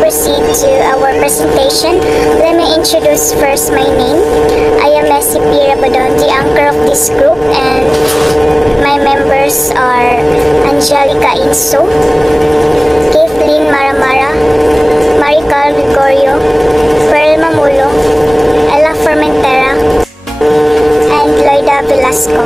proceed to our presentation, let me introduce first my name. I am Messi P. Rabadon, the anchor of this group, and my members are Angelica Inso, Kathleen Maramara, Marical Gregorio, Pearl Mamulo, Ella Formentera, and Loida Velasco.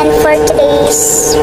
And for today's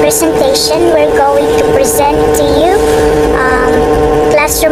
presentation, we're going to present to you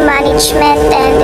management and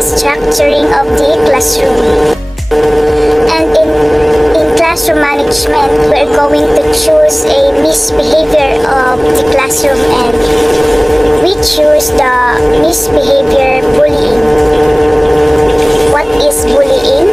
structuring of the classroom. And in, in classroom management, we're going to choose a misbehavior of the classroom and we choose the misbehavior bullying. What is bullying?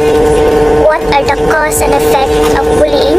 What are the cause and effect of bullying?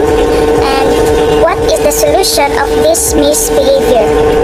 And what is the solution of this misbehavior?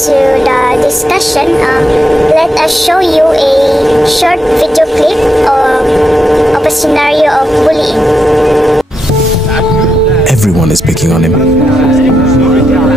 To the discussion, um, let us show you a short video clip of, of a scenario of bullying. Everyone is picking on him.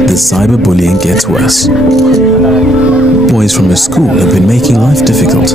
The cyberbullying gets worse. Boys from his school have been making life difficult.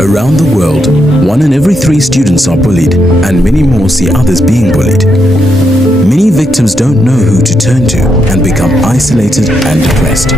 Around the world, one in every three students are bullied, and many more see others being bullied. Victims don't know who to turn to and become isolated and depressed.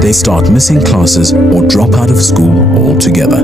They start missing classes or drop out of school altogether.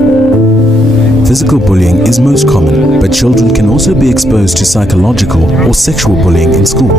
Physical bullying is most common, but children can also be exposed to psychological or sexual bullying in school.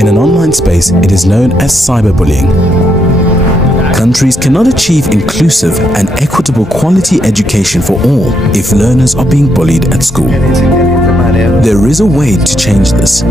In an online space, it is known as cyberbullying. Countries cannot achieve inclusive and equitable quality education for all if learners are being bullied at school. There is a way to change this.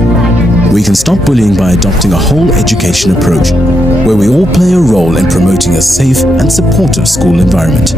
We can stop bullying by adopting a whole education approach, where we all play a role in promoting a safe and supportive school environment.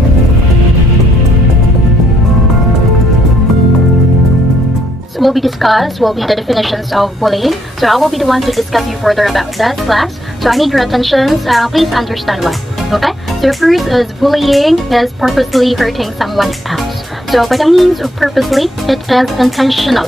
So will be discussed will be the definitions of bullying. So I will be the one to discuss you further about that class. So I need your attention. Uh, please understand why. Okay. So first is bullying is purposely hurting someone else. So by the means of purposely, it is intentional.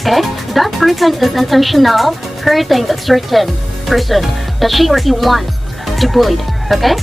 Okay. That person is intentional hurting that certain person that she or he wants to bully. Okay.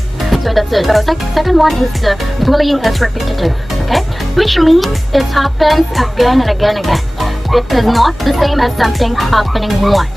So that's it. But The sec- second one is the bullying is repetitive. Okay. Which means it happens again and again and again it is not the same as something happening once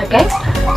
okay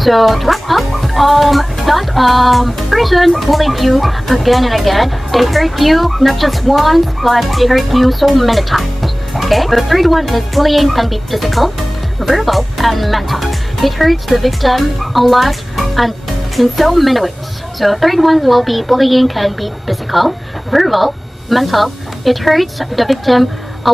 so to wrap up um that um person bullied you again and again. They hurt you not just once but they hurt you so many times okay? The third one is bullying can be physical verbal and mental. It hurts the victim a lot and in so many ways. So third one will be bullying can be physical verbal mental. It hurts the victim a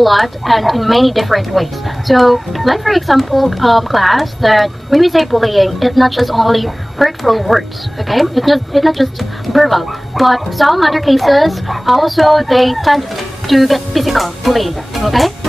lot and in many different ways. So, like for example, um, class that when we say bullying, it's not just only hurtful words, okay? It's just it's not just verbal, but some other cases also they tend to get physical bullying, okay?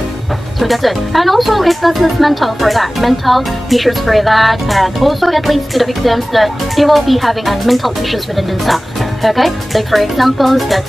So that's it. And also it causes mental for that, mental issues for that, and also it leads to the victims that they will be having uh, mental issues within themselves. Okay, like for examples that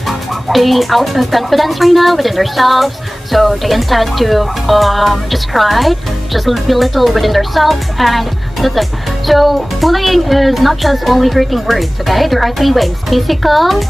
they out of confidence right now within themselves, so they intend to um, just cry, just belittle within themselves, and that's it. So bullying is not just only hurting words. Okay, there are three ways: physical.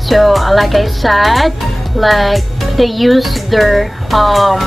So uh, like I said, like they use their um,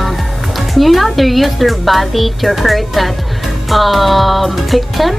you know, they use their body to hurt that um, victim.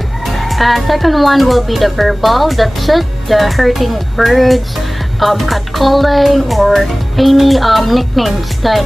And second one will be the verbal. That's it. The hurting words, um, catcalling, or any um, nicknames that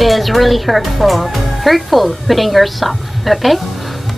is really hurtful, hurtful within yourself. Okay.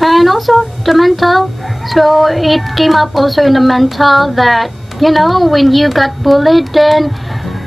And also the mental. So it came up also in the mental that you know when you got bullied, then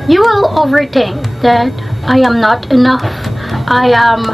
you will overthink that I am not enough. I am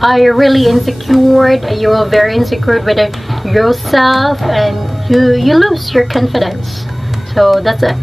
I really insecure. You are very insecure with yourself, and you you lose your confidence. So that's it.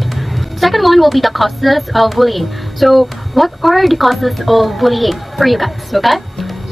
Second one will be the causes of bullying. So what are the causes of bullying for you guys? Okay.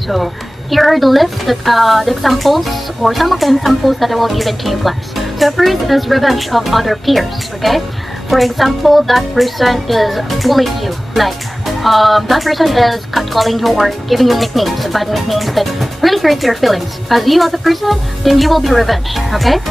So here are the list, that, uh, the examples, or some of the examples that I will give it to you guys So first is revenge of other peers. Okay. For example, that person is bullying you, like um, that person is catcalling you or giving you nicknames, bad nicknames that really hurts your feelings. As you as a person, then you will be revenge. Okay.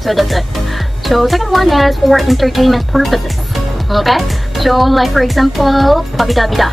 So that's it. So second one is for entertainment purposes. Okay? So like for example, pabida-bida.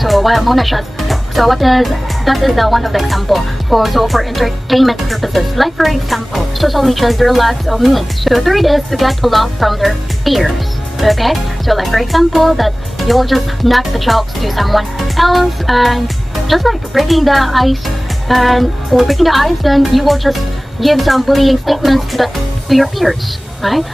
So why muna siya. So what is that is the one of the example for so for entertainment purposes. Like for example, social media there are lots of means. So third is to get a love from their peers. Okay? So like for example that you'll just knock the jokes to someone else and just like breaking the ice and or breaking the ice then you will just give some bullying statements to the to your peers right?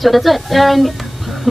So that's it. And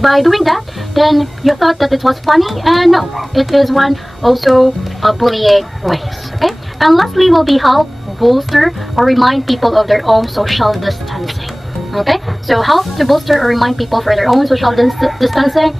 by doing that then you thought that it was funny and no it is one also a bullying ways okay? And lastly will be help bolster or remind people of their own social distancing okay? So help to bolster or remind people for their own social dis distancing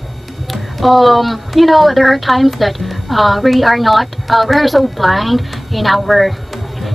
um you know there are times that uh, we are not uh, we're so blind in our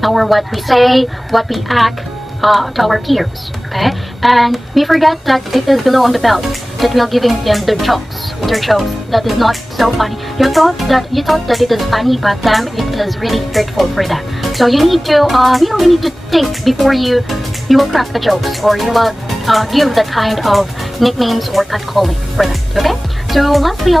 our what we say what we act uh, to our peers okay? And we forget that it is below on the belt that we are giving them the jokes their jokes. That is not so funny. You thought that you thought that it is funny but them it is really hurtful for them. So you need to uh, you know you need to think before you you will crack the jokes or you will uh, give that kind of nicknames or catcalling for that okay? So lastly i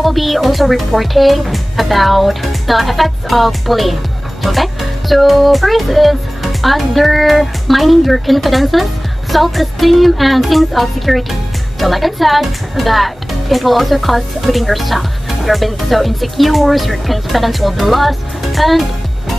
will be also reporting about the effects of bullying okay? So first is undermining your confidences self-esteem and sense of security. So like i said that it will also cause within yourself. You're being so insecure your confidence will be lost and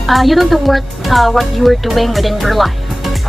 uh, you don't know what uh, what you are doing within your life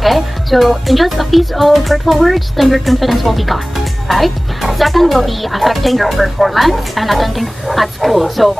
okay? So in just a piece of hurtful words then your confidence will be gone right? Second will be affecting your performance and attending at school. So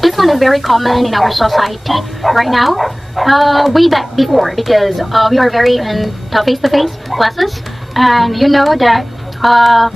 this one is very common in our society right now uh, way back before because uh, we are very in face-to-face -face classes. And you know that uh,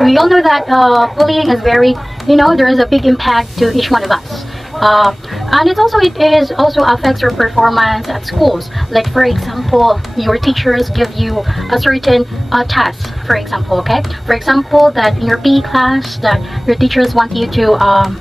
we all know that uh, bullying is very you know there is a big impact to each one of us uh, and it also it is also affects your performance at schools. Like for example your teachers give you a certain uh, task for example okay? For example that in your PE class that your teachers want you to um,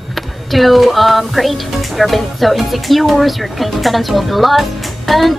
to um, create you're being so insecure your confidence will be lost and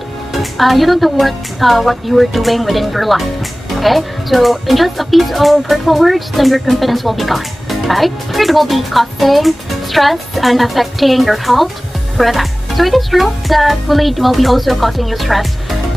uh, you don't know what uh, what you are doing within your life okay? So in just a piece of hurtful words then your confidence will be gone right it will be causing stress and affecting your health for that. So it is true that bullying will be also causing you stress.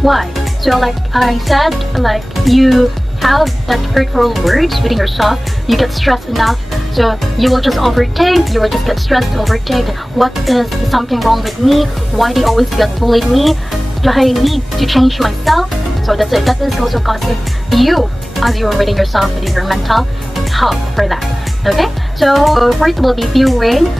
Why? So like I said, like you have that hurtful words within yourself, you get stressed enough, so you will just overthink, you will just get stressed, overthink, what is something wrong with me? Why they always get bullied me? Do I need to change myself? So that's it. That is also causing you as you are within yourself, within your mental health for that. Okay? So for it will be viewing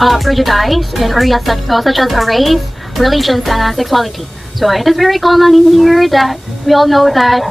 uh, prejudice in areas such, uh, such as race, religions, and uh, sexuality. So it is very common in here that we all know that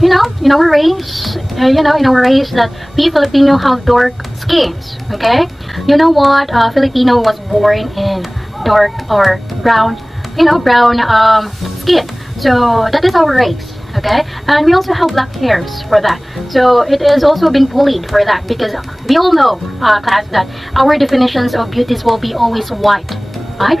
you know, in our race, uh, you know, in our race that we Filipino have dark skins, okay? You know what? Uh, Filipino was born in dark or brown, you know, brown um, skin. So that is our race okay? And we also have black hairs for that. So it is also been bullied for that because we all know uh, class that our definitions of beauties will be always white. Right?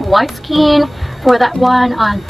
White skin for that one on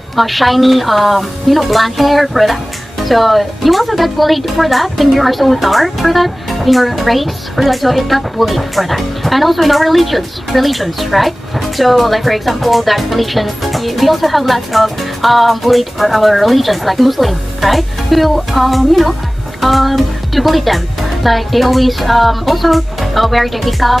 uh, shiny um, you know blonde hair for that so you also get bullied for that when you are so dark for that in your race for that so it got bullied for that. And also in our religions religions right? So like for example that religions we also have lots of um, bullied or our religions like Muslim right? Who um, you know um, to bully them. Like they always um, also uh, wear the hijab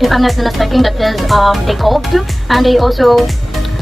if I'm not mistaken that is um, they called to and they also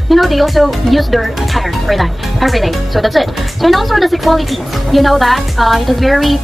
you know they also use their attire for that every day. So that's it. So and also the sexualities you know that uh, it is very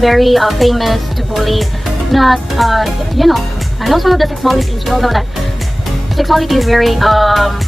very uh, famous to bully. Not uh, you know and also the sexualities we all know that sexuality is very um,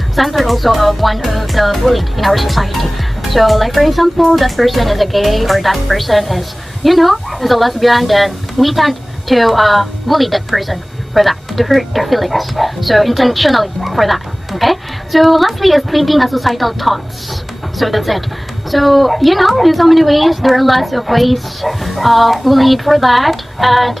center also of one of the bullied in our society. So like for example that person is a gay or that person is you know is a lesbian then we tend to uh, bully that person for that to hurt their feelings so intentionally for that okay? So lastly is painting a societal thoughts. So that's it. So you know in so many ways there are lots of ways uh, bullied for that. And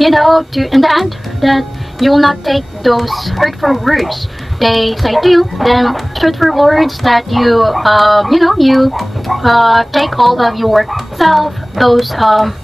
you know to in the end that you will not take those hurtful words. They say to you, then hurtful words that you, um, you know, you uh, take all of yourself, those um,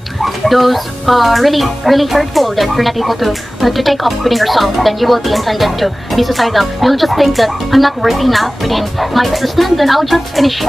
those uh, really really hurtful that you're not able to uh, to take up within yourself then you will be intended to be suicidal. You'll just think that i'm not worthy enough within my existence then i'll just finish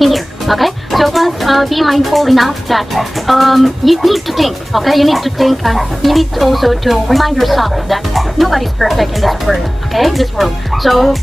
in here okay? So plus uh, be mindful enough that um, you need to think okay? You need to think and you need also to remind yourself that nobody's perfect in this world okay? This world. So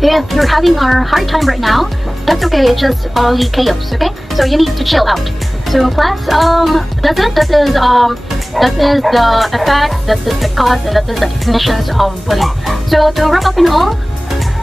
if you're having a hard time right now that's okay. It's just only chaos okay? So you need to chill out so class, um, that's it. That is um, that is the effect, that is the cause, and that is the definitions of bullying. So to wrap up in all,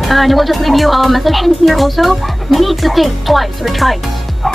and I will just leave you a message in here also. You need to think twice or thrice,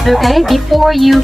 okay, before you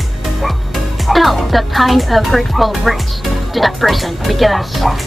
tell that kind of hurtful words to that person because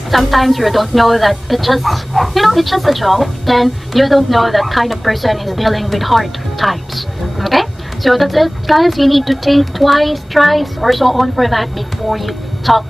sometimes you don't know that it's just you know it's just a job then you don't know that kind of person is dealing with hard times okay so that's it guys, you need to think twice, thrice or so on for that before you talk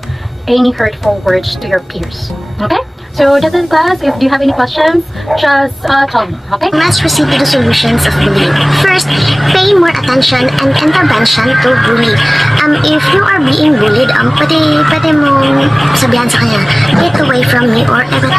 any hurtful words to your peers. Okay? So that's it class. If you have any questions, just uh, tell me. Okay? Let's proceed to the solutions of bullying. First, pay more attention and intervention to bully. Um, if you are being bullied, um, pwede, pwede mong sabihan sa kanya, get away from me or even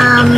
um,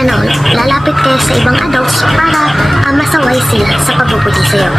ano, lalapit kayo sa ibang adults para masaway sila sa pagbubuli sa'yo.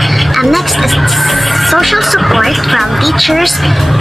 Um, next is social support from teachers,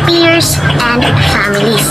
peers, and families.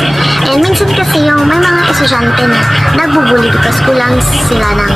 And minsan kasi yung may mga estudyante na nagbubuli because kulang sila ng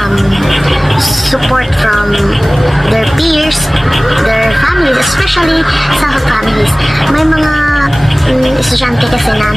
um, support from their peers, their families, especially sa families. May mga um, estudyante kasi na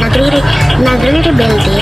nagre-rebelde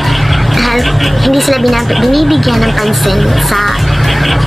dahil hindi sila binibigyan ng pansin sa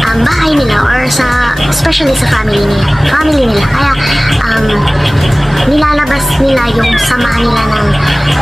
um, bahay nila or sa especially sa family nila family nila. Kaya um, nilalabas nila yung sama nila ng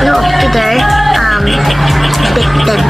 loob to their um, victim.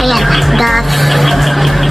Ayan the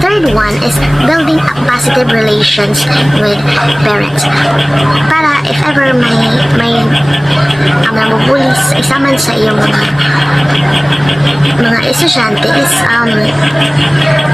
third one is building up positive relations with parents. Para if ever may may um, nabubulis isa man sa iyong mga mga estudyante is um,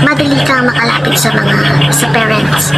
madali kang makalapit sa mga sa parents.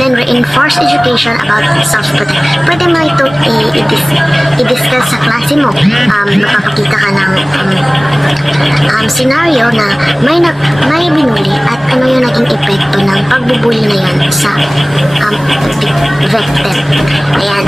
Then reinforce education about self-protection. Pwede mo ito i-discuss sa klase mo. Um, makakakita ka ng um, um, scenario na may, na, may binuli at ano yung naging epekto ng pagbubuli na yan sa um, victim. Ayan.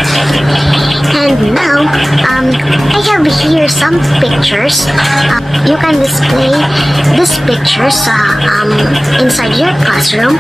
And now, um, I have here some pictures. Uh, you can display these pictures uh, um, inside your classroom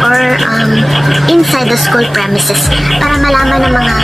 or um, inside the school premises para malaman ng mga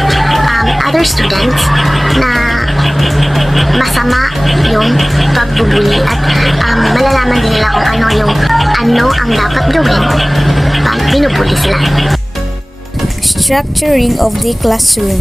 um, other students na masama yung pagbubuli at um, malalaman din nila kung ano yung ano ang dapat gawin pag binubuli sila. Structuring of the classroom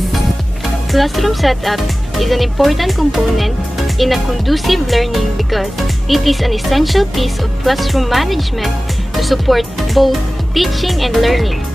Classroom setup is an important component in a conducive learning because it is an essential piece of classroom management to support both teaching and learning.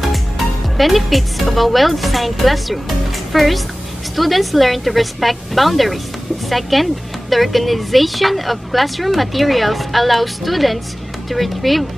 Benefits of a well-designed classroom. First, students learn to respect boundaries. Second, the organization of classroom materials allows students to retrieve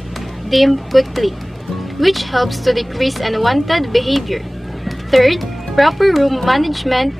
them quickly, which helps to decrease unwanted behavior. Third, proper room management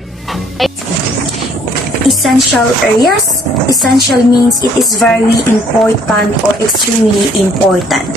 essential areas. Essential means it is very important or extremely important.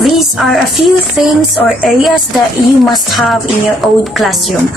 These are a few things or areas that you must have in your own classroom.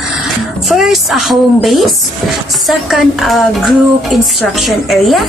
First, a home base. Second, a group instruction area.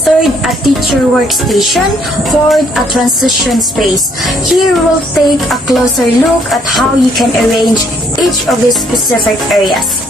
Third, a teacher workstation. Fourth, a transition space. Here we'll take a closer look at how you can arrange each of these specific areas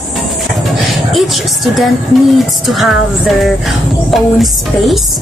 each student needs to have their own space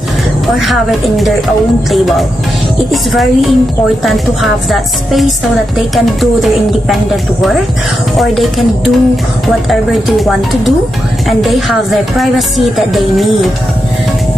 or have it in their own table. It is very important to have that space so that they can do their independent work or they can do whatever they want to do and they have their privacy that they need.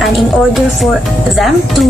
And in order for them to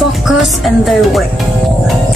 focus on their work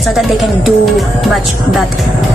so that they can do much better.